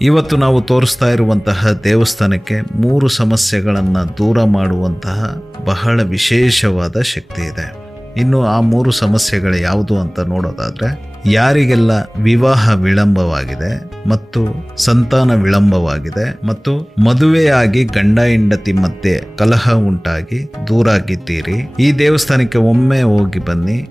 ಇವತ್ತು ನಾವು ತೋರಿಸ್ತಾ ಇರುವಂತಹ ದೇವಸ್ಥಾನಕ್ಕೆ ಮೂರು ಸಮಸ್ಯೆಗಳನ್ನು ದೂರ ಮಾಡುವಂತಹ ಬಹಳ ವಿಶೇಷವಾದ ಶಕ್ತಿ ಇದೆ. ಇನ್ನು ಆ ಮೂರು ಸಮಸ್ಯೆಗಳು ಯಾವುದು ಅಂತ ನೋಡೋದಾದ್ರೆ ಯಾರಿಗೆಲ್ಲ ವಿವಾಹ ವಿಳಂಬವಾಗಿದೆ ಮತ್ತು ಸಂತಾನ ವಿಳಂಬವಾಗಿದೆ ಮತ್ತು ಮದುವೆಯಾಗಿ ಗಂಡ ಹೆಂಡತಿ ಮಧ್ಯೆ ಕಲಹ ಉಂಟಾಗಿ ದೂರಾಗಿದ್ದೀರಿ, ಈ ದೇವಸ್ಥಾನಕ್ಕೆ ಒಮ್ಮೆ ಹೋಗಿ ಬನ್ನಿ.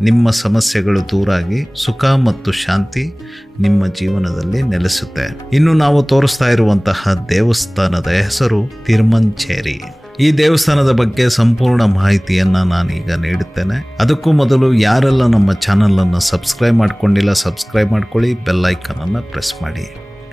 ನಿಮ್ಮ ಸಮಸ್ಯೆಗಳು ದೂರಾಗಿ ಸುಖ ಮತ್ತು ಶಾಂತಿ ನಿಮ್ಮ ಜೀವನದಲ್ಲಿ ನೆಲೆಸುತ್ತೆ. ಇನ್ನು ನಾವು ತೋರಿಸ್ತಾ ಇರುವಂತಹ ದೇವಸ್ಥಾನದ ಹೆಸರು ತಿರುಮಂಚೇರಿ. ಈ ದೇವಸ್ಥಾನದ ಬಗ್ಗೆ ಸಂಪೂರ್ಣ ಮಾಹಿತಿಯನ್ನು ನಾನೀಗ ನೀಡುತ್ತೇನೆ. ಅದಕ್ಕೂ ಮೊದಲು ಯಾರೆಲ್ಲ ನಮ್ಮ ಚಾನಲನ್ನು ಸಬ್ಸ್ಕ್ರೈಬ್ ಮಾಡ್ಕೊಂಡಿಲ್ಲ, ಸಬ್ಸ್ಕ್ರೈಬ್ ಮಾಡ್ಕೊಳ್ಳಿ, ಬೆಲ್ ಐಕನ್ ಅನ್ನ ಪ್ರೆಸ್ ಮಾಡಿ.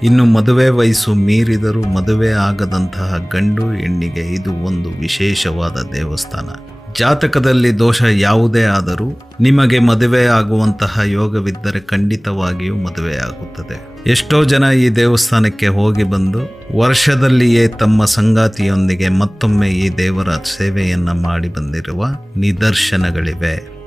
ಇನ್ನು ಮದುವೆ ವಯಸ್ಸು ಮೀರಿದರೂ ಮದುವೆ ಆಗದಂತಹ ಗಂಡು, ಹೆಣ್ಣಿಗೆ ಇದು ಒಂದು ವಿಶೇಷವಾದ ದೇವಸ್ಥಾನ. ಜಾತಕದಲ್ಲಿ ದೋಷ ಯಾವುದೇ ಆದರೂ ನಿಮಗೆ ಮದುವೆ ಆಗುವಂತಹ ಯೋಗವಿದ್ದರೆ ಖಂಡಿತವಾಗಿಯೂ ಮದುವೆ ಆಗುತ್ತದೆ. ಎಷ್ಟೋ ಜನ ಈ ದೇವಸ್ಥಾನಕ್ಕೆ ಹೋಗಿ ಬಂದು ವರ್ಷದಲ್ಲಿಯೇ ತಮ್ಮ ಸಂಗಾತಿಯೊಂದಿಗೆ ಮತ್ತೊಮ್ಮೆ ಈ ದೇವರ ಸೇವೆಯನ್ನು ಮಾಡಿ ಬಂದಿರುವ ನಿದರ್ಶನಗಳಿವೆ.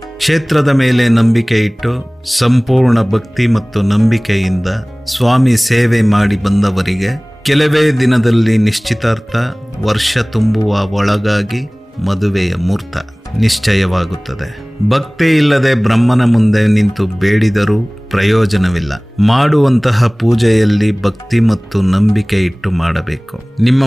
ಕ್ಷೇತ್ರದ ಮೇಲೆ ನಂಬಿಕೆ ಇಟ್ಟು ಸಂಪೂರ್ಣ ಭಕ್ತಿ ಮತ್ತು ನಂಬಿಕೆಯಿಂದ ಸ್ವಾಮಿ ಸೇವೆ ಮಾಡಿ ಬಂದವರಿಗೆ ಕೆಲವೇ ದಿನದಲ್ಲಿ ನಿಶ್ಚಿತಾರ್ಥ ವರ್ಷ ತುಂಬುವ ಒಳಗಾಗಿ ಮದುವೆಯ ಮೂರ್ತ ನಿಶ್ಚಯವಾಗುತ್ತದೆ. ಭಕ್ತಿ ಇಲ್ಲದೆ ಬ್ರಹ್ಮನ ಮುಂದೆ ನಿಂತು ಬೇಡಿದರೂ ಪ್ರಯೋಜನವಿಲ್ಲ. ಮಾಡುವಂತಹ ಪೂಜೆಯಲ್ಲಿ ಭಕ್ತಿ ಮತ್ತು ನಂಬಿಕೆ ಇಟ್ಟು ಮಾಡಬೇಕು. ನಿಮ್ಮ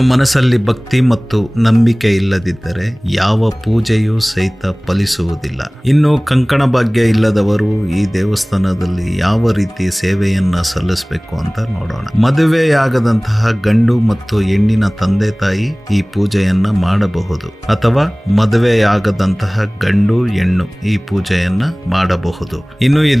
ಮನಸ್ಸಲ್ಲಿ ಭಕ್ತಿ ಮತ್ತು ನಂಬಿಕೆ ಇಲ್ಲದಿದ್ದರೆ ಯಾವ ಪೂಜೆಯೂ ಸಹಿತ ಫಲಿಸುವುದಿಲ್ಲ. ಇನ್ನು ಕಂಕಣ ಭಾಗ್ಯ ಇಲ್ಲದವರು ಈ ದೇವಸ್ಥಾನದಲ್ಲಿ ಯಾವ ರೀತಿ ಸೇವೆಯನ್ನ ಸಲ್ಲಿಸಬೇಕು ಅಂತ ನೋಡೋಣ. ಮದುವೆಯಾಗದಂತಹ ಗಂಡು ಮತ್ತು ಹೆಣ್ಣಿನ ತಂದೆ ತಾಯಿ ಈ ಪೂಜೆಯನ್ನ ಮಾಡಬಹುದು. ಅಥವಾ ಮದುವೆಯಾಗದಂತಹ ಗಂಡು ಹೆಣ್ಣು ಈ ಪೂಜೆಯನ್ನ ಮಾಡಬಹುದು. ಇನ್ನು ಈ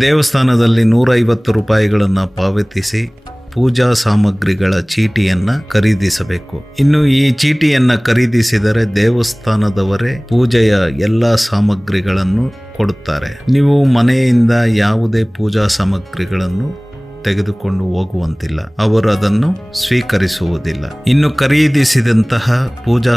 ದೇವಸ್ಥಾನದಲ್ಲಿ ನೂರೈವತ್ತು ರೂಪಾಯಿಗಳನ್ನು ಪಾವತಿಸಿ ಪೂಜಾ ಸಾಮಗ್ರಿಗಳ ಚೀಟಿಯನ್ನ ಖರೀದಿಸಬೇಕು. ಇನ್ನು ಈ ಚೀಟಿಯನ್ನ ಖರೀದಿಸಿದರೆ ದೇವಸ್ಥಾನದವರೇ ಪೂಜೆಯ ಎಲ್ಲ ಸಾಮಗ್ರಿಗಳನ್ನು ಕೊಡುತ್ತಾರೆ. ನೀವು ಮನೆಯಿಂದ ಯಾವುದೇ ಪೂಜಾ ಸಾಮಗ್ರಿಗಳನ್ನು ತೆಗೆದುಕೊಂಡು ಹೋಗುವಂತಿಲ್ಲ. ಅವರು ಅದನ್ನು ಸ್ವೀಕರಿಸುವುದಿಲ್ಲ. ಇನ್ನು ಖರೀದಿಸಿದಂತಹ ಪೂಜಾ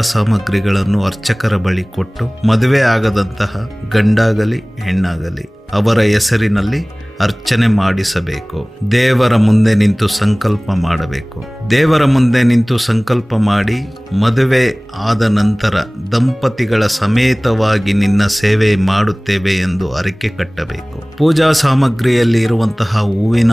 ಸಾಮಗ್ರಿಗಳನ್ನು ಅರ್ಚಕರ ಬಳಿ ಕೊಟ್ಟು ಮದುವೆ ಆಗದಂತಹ ಗಂಡಾಗಲಿ ಹೆಣ್ಣಾಗಲಿ ಅವರ ಹೆಸರಿನಲ್ಲಿ ಅರ್ಚನೆ ಮಾಡಿಸಬೇಕು. ದೇವರ ಮುಂದೆ ನಿಂತು ಸಂಕಲ್ಪ ಮಾಡಬೇಕು. ದೇವರ ಮುಂದೆ ನಿಂತು ಸಂಕಲ್ಪ ಮಾಡಿ ಮದುವೆ ಆದ ನಂತರ ದಂಪತಿಗಳ ಸಮೇತವಾಗಿ ನಿನ್ನ ಸೇವೆ ಮಾಡುತ್ತೇವೆ ಎಂದು ಅರಿಕೆ ಕಟ್ಟಬೇಕು. ಪೂಜಾ ಸಾಮಗ್ರಿಯಲ್ಲಿ ಇರುವಂತಹ ಹೂವಿನ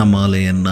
ಮಾಲೆಯನ್ನ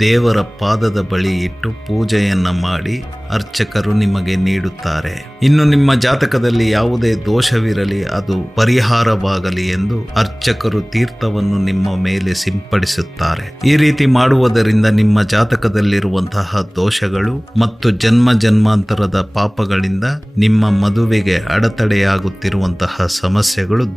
ದೇವರ ಪಾದದ ಬಳಿ ಇಟ್ಟು ಪೂಜೆಯನ್ನು ಮಾಡಿ ಅರ್ಚಕರು ನಿಮಗೆ ನೀಡುತ್ತಾರೆ. ಇನ್ನು ನಿಮ್ಮ ಜಾತಕದಲ್ಲಿ ಯಾವುದೇ ದೋಷವಿರಲಿ, ಅದು ಪರಿಹಾರವಾಗಲಿ ಎಂದು ಅರ್ಚಕರು ತೀರ್ಥವನ್ನು ನಿಮ್ಮ ಮೇಲೆ ಸಿಂಪಡಿಸುತ್ತಾರೆ. ಈ ರೀತಿ ಮಾಡುವುದರಿಂದ ನಿಮ್ಮ ಜಾತಕದಲ್ಲಿರುವಂತಹ ದೋಷಗಳು ಮತ್ತು ಜನ್ಮ ಜನ್ಮಾಂತರದ ಪಾಪಗಳಿಂದ ನಿಮ್ಮ ಮದುವೆಗೆ ಅಡೆತಡೆಯಾಗುತ್ತಿರುವಂತಹ ಸಮಸ್ಯೆಗಳು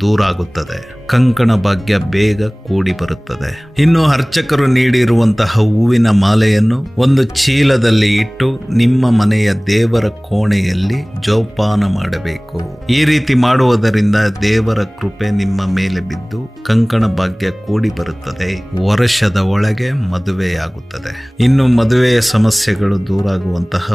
ದೂರಾಗುತ್ತದೆ. ಕಂಕಣ ಭಾಗ್ಯ ಬೇಗ ಕೂಡಿ ಬರುತ್ತದೆ. ಇನ್ನು ಅರ್ಚಕರು ನೀಡಿರುವಂತಹ ಹೂವಿನ ಮಾಲೆಯನ್ನು ಒಂದು ಚೀಲದಲ್ಲಿ ಇಟ್ಟು ನಿಮ್ಮ ಮನೆಯ ದೇವರ ಕೋಣೆಯಲ್ಲಿ ಜೋಪಾನ ಮಾಡಬೇಕು. ಈ ರೀತಿ ಮಾಡುವುದರಿಂದ ದೇವರ ಕೃಪೆ ನಿಮ್ಮ ಮೇಲೆ ಬಿದ್ದು ಕಂಕಣ ಭಾಗ್ಯ ಕೂಡಿ ಬರುತ್ತದೆ. ವರ್ಷದ ಒಳಗೆ ಮದುವೆಯಾಗುತ್ತದೆ. ಇನ್ನು ಮದುವೆಯ ಸಮಸ್ಯೆಗಳು ದೂರಾಗುವಂತಹ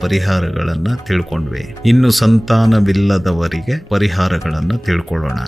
ಪರಿಹಾರಗಳನ್ನು ತಿಳ್ಕೊಂಡ್ವಿ. ಇನ್ನು ಸಂತಾನವಿಲ್ಲದವರಿಗೆ ಪರಿಹಾರಗಳನ್ನು ತಿಳ್ಕೊಳ್ಳೋಣ.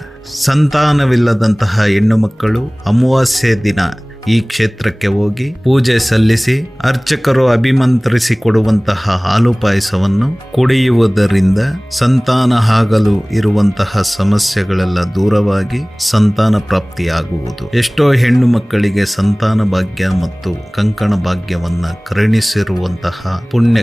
ಸಂತಾನವಿಲ್ಲದಂತಹ ಹೆಣ್ಣು ಮಕ್ಕಳು ಅಮಾವಾಸ್ಯೆ ದಿನ ಈ ಕ್ಷೇತ್ರಕ್ಕೆ ಹೋಗಿ ಪೂಜೆ ಸಲ್ಲಿಸಿ ಅರ್ಚಕರು ಅಭಿಮಂತ್ರಿಸಿ ಕೊಡುವಂತಹ ಹಾಲು ಪಾಯಸವನ್ನು ಕುಡಿಯುವುದರಿಂದ ಸಂತಾನ ಆಗಲು ಇರುವಂತಹ ಸಮಸ್ಯೆಗಳೆಲ್ಲ ದೂರವಾಗಿ ಸಂತಾನ ಪ್ರಾಪ್ತಿಯಾಗುವುದು. ಎಷ್ಟೋ ಹೆಣ್ಣು ಮಕ್ಕಳಿಗೆ ಸಂತಾನ ಭಾಗ್ಯ ಮತ್ತು ಕಂಕಣ ಭಾಗ್ಯವನ್ನ ಕರುಣಿಸಿರುವಂತಹ ಪುಣ್ಯ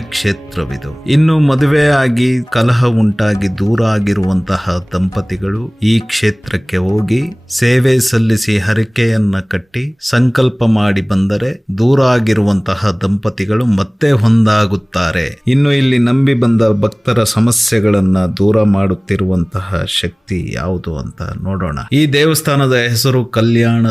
ಕ್ಷೇತ್ರವಿದು ಇನ್ನು ಮದುವೆಯಾಗಿ ಕಲಹ ಉಂಟಾಗಿ ದೂರ ಆಗಿರುವಂತಹ ದಂಪತಿಗಳು ಈ ಕ್ಷೇತ್ರಕ್ಕೆ ಹೋಗಿ ಸೇವೆ ಸಲ್ಲಿಸಿ ಹರಕೆಯನ್ನ ಕಟ್ಟಿ ಸಂಕಲ್ಪ ಮಾಡಿ ಬಂದರೆ ದೂರ ಆಗಿರುವಂತಹ ದಂಪತಿಗಳು ಮತ್ತೆ ಹೊಂದಾಗುತ್ತಾರೆ. ಇನ್ನು ಇಲ್ಲಿ ನಂಬಿ ಬಂದ ಭಕ್ತರ ಸಮಸ್ಯೆಗಳನ್ನ ದೂರ ಮಾಡುತ್ತಿರುವಂತಹ ಶಕ್ತಿ ಯಾವುದು ಅಂತ ನೋಡೋಣ. ಈ ದೇವಸ್ಥಾನದ ಹೆಸರು ಕಲ್ಯಾಣ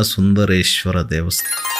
ಸುಂದರೇಶ್ವರ ದೇವಸ್ಥಾನ.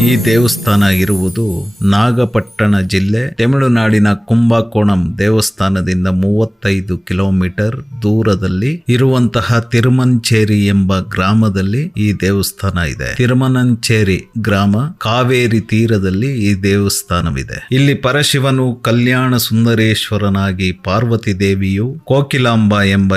ಈ ದೇವಸ್ಥಾನ ಇರುವುದು ನಾಗಪಟ್ಟಣ ಜಿಲ್ಲೆ ತಮಿಳುನಾಡಿನ ಕುಂಭಕೋಣಂ ದೇವಸ್ಥಾನದಿಂದ ಮೂವತ್ತೈದು ಕಿಲೋಮೀಟರ್ ದೂರದಲ್ಲಿ ಇರುವಂತಹ ತಿರುಮಂಚೇರಿ ಎಂಬ ಗ್ರಾಮದಲ್ಲಿ ಈ ದೇವಸ್ಥಾನ ಇದೆ. ತಿರುಮನಂಚೇರಿ ಗ್ರಾಮ ಕಾವೇರಿ ತೀರದಲ್ಲಿ ಈ ದೇವಸ್ಥಾನವಿದೆ. ಇಲ್ಲಿ ಪರಶಿವನು ಕಲ್ಯಾಣ ಸುಂದರೇಶ್ವರನಾಗಿ ಪಾರ್ವತಿ ದೇವಿಯು ಕೋಕಿಲಾಂಬ ಎಂಬ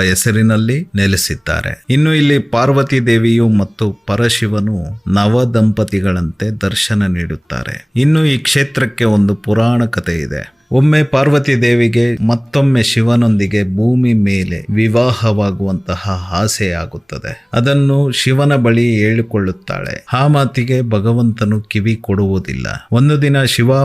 ಹೆಸರಿನಲ್ಲಿ ನೆಲೆಸಿದ್ದಾರೆ. ಇನ್ನು ಇಲ್ಲಿ ಪಾರ್ವತಿ ದೇವಿಯು ಮತ್ತು ಪರಶಿವನು ನವ ದಂಪತಿಗಳಂತೆ ನೀಡುತ್ತಾರೆ. ಇನ್ನು ಈ ಕ್ಷೇತ್ರಕ್ಕೆ ಒಂದು ಪುರಾಣ ಕಥೆ ಇದೆ. ಒಮ್ಮೆ ಪಾರ್ವತಿ ದೇವಿಗೆ ಮತ್ತೊಮ್ಮೆ ಶಿವನೊಂದಿಗೆ ಭೂಮಿ ಮೇಲೆ ವಿವಾಹವಾಗುವಂತಹ ಆಸೆಯಾಗುತ್ತದೆ. ಅದನ್ನು ಶಿವನ ಬಳಿ ಹೇಳಿಕೊಳ್ಳುತ್ತಾಳೆ. ಆ ಮಾತಿಗೆ ಭಗವಂತನು ಕಿವಿ ಕೊಡುವುದಿಲ್ಲ. ಒಂದು ದಿನ ಶಿವ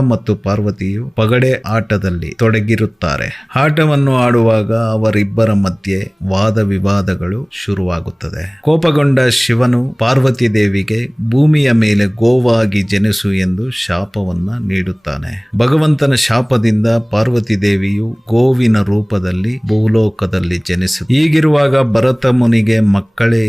ಮತ್ತು ಪಾರ್ವತಿಯು ಪಗಡೆ ಆಟದಲ್ಲಿ ತೊಡಗಿರುತ್ತಾರೆ. ಆಟವನ್ನು ಆಡುವಾಗ ಅವರಿಬ್ಬರ ಮಧ್ಯೆ ವಾದ ವಿವಾದಗಳು ಶುರುವಾಗುತ್ತದೆ. ಕೋಪಗೊಂಡ ಶಿವನು ಪಾರ್ವತಿ ದೇವಿಗೆ ಭೂಮಿಯ ಮೇಲೆ ಗೋವಾಗಿ ಜನಿಸು ಎಂದು ಶಾಪವನ್ನ ನೀಡುತ್ತಾನೆ. ಭಗವಂತನ ಶಾಪದಿಂದ ಪಾರ್ವತಿ ದೇವಿಯು ಗೋವಿನ ರೂಪದಲ್ಲಿ ಭೂಲೋಕದಲ್ಲಿ ಜನಿಸಿದ ಹೀಗಿರುವಾಗ ಭರತ ಮುನಿಗೆ ಮಕ್ಕಳೇ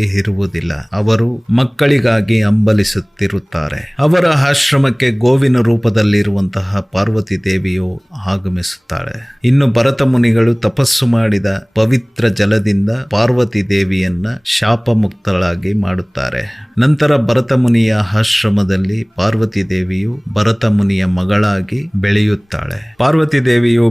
ಇರುವುದಿಲ್ಲ. ಅವರು ಮಕ್ಕಳಿಗಾಗಿ ಹಂಬಲಿಸುತ್ತಿರುತ್ತಾರೆ ಅವರ ಆಶ್ರಮಕ್ಕೆ ಗೋವಿನ ರೂಪದಲ್ಲಿರುವಂತಹ ಪಾರ್ವತಿ ದೇವಿಯು ಆಗಮಿಸುತ್ತಾಳೆ. ಇನ್ನು ಭರತ ಮುನಿಗಳು ತಪಸ್ಸು ಮಾಡಿದ ಪವಿತ್ರ ಜಲದಿಂದ ಪಾರ್ವತಿ ದೇವಿಯನ್ನ ಶಾಪ ಮುಕ್ತಳಾಗಿ ಮಾಡುತ್ತಾರೆ. ನಂತರ ಭರತ ಮುನಿಯ ಆಶ್ರಮದಲ್ಲಿ ಪಾರ್ವತಿ ದೇವಿಯು ಭರತ ಮುನಿಯ ಮಗಳಾಗಿ ಬೆಳೆಯುತ್ತಾಳೆ. ಪಾರ್ವತಿ ದೇವಿಯು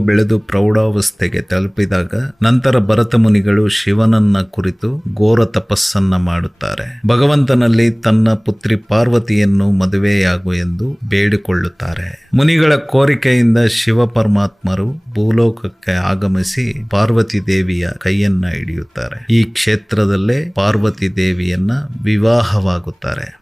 ಬೆಳೆದು ಪ್ರೌಢಾವಸ್ಥೆಗೆ ತಲುಪಿದಾಗ ನಂತರ ಭರತ ಮುನಿಗಳು ಶಿವನನ್ನ ಕುರಿತು ಘೋರ ತಪಸ್ಸನ್ನ ಮಾಡುತ್ತಾರೆ. ಭಗವಂತನಲ್ಲಿ ತನ್ನ ಪುತ್ರಿ ಪಾರ್ವತಿಯನ್ನು ಮದುವೆಯಾಗು ಎಂದು ಬೇಡಿಕೊಳ್ಳುತ್ತಾರೆ. ಮುನಿಗಳ ಕೋರಿಕೆಯಿಂದ ಶಿವ ಪರಮಾತ್ಮರು ಭೂಲೋಕಕ್ಕೆ ಆಗಮಿಸಿ ಪಾರ್ವತಿ ದೇವಿಯ ಕೈಯನ್ನ ಹಿಡಿಯುತ್ತಾರೆ. ಈ ಕ್ಷೇತ್ರದಲ್ಲೇ ಪಾರ್ವತಿ ದೇವಿಯನ್ನ ವಿವಾಹವಾಗುತ್ತಾರೆ.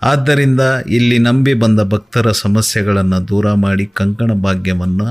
ಆದ್ದರಿಂದ ಇಲ್ಲಿ ನಂಬಿ ಬಂದ ಭಕ್ತರ ಸಮಸ್ಯೆಗಳನ್ನ ದೂರ ಮಾಡಿ ಕಂಕಣ ಭಾಗ್ಯವನ್ನ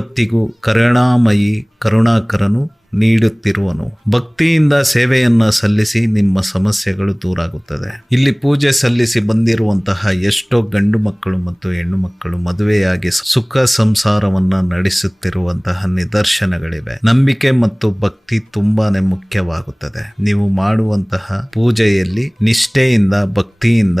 ಇವತ್ತಿಗೂ ಕರುಣಾಮಯಿ ಕರುಣಾಕರನು ನೀಡುತ್ತಿರುವನು. ಭಕ್ತಿಯಿಂದ ಸೇವೆಯನ್ನ ಸಲ್ಲಿಸಿ ನಿಮ್ಮ ಸಮಸ್ಯೆಗಳು ದೂರಾಗುತ್ತದೆ. ಇಲ್ಲಿ ಪೂಜೆ ಸಲ್ಲಿಸಿ ಬಂದಿರುವಂತಹ ಎಷ್ಟೋ ಗಂಡು ಮಕ್ಕಳು ಮತ್ತು ಹೆಣ್ಣು ಮಕ್ಕಳು ಮದುವೆಯಾಗಿ ಸುಖ ಸಂಸಾರವನ್ನ ನಡೆಸುತ್ತಿರುವಂತಹ ನಿದರ್ಶನಗಳಿವೆ. ನಂಬಿಕೆ ಮತ್ತು ಭಕ್ತಿ ತುಂಬಾನೇ ಮುಖ್ಯವಾಗುತ್ತದೆ. ನೀವು ಮಾಡುವಂತಹ ಪೂಜೆಯಲ್ಲಿ ನಿಷ್ಠೆಯಿಂದ, ಭಕ್ತಿಯಿಂದ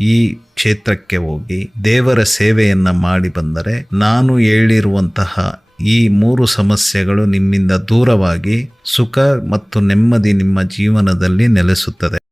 ಈ ಕ್ಷೇತ್ರಕ್ಕೆ ಹೋಗಿ ದೇವರ ಸೇವೆಯನ್ನ ಮಾಡಿ ಬಂದರೆ ನಾನು ಹೇಳಿರುವಂತಹ ಈ ಮೂರು ಸಮಸ್ಯೆಗಳು ನಿಮ್ಮಿಂದ ದೂರವಾಗಿ ಸುಖ ಮತ್ತು ನೆಮ್ಮದಿ ನಿಮ್ಮ ಜೀವನದಲ್ಲಿ ನೆಲೆಸುತ್ತದೆ.